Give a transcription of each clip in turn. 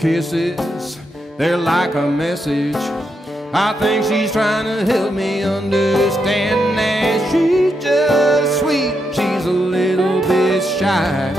kisses, they're like a message. I think she's trying to help me understand that she's just sweet, she's a little bit shy.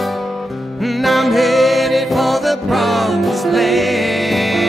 And I'm headed for the promised land.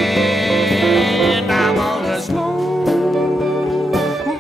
I'm on a slow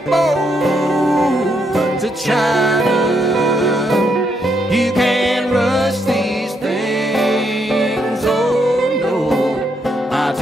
boat to China.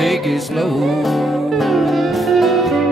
take it slow.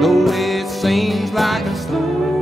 Though it seems like a slow,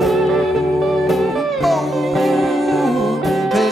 oh,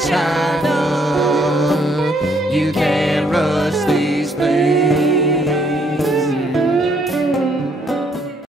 China, you can.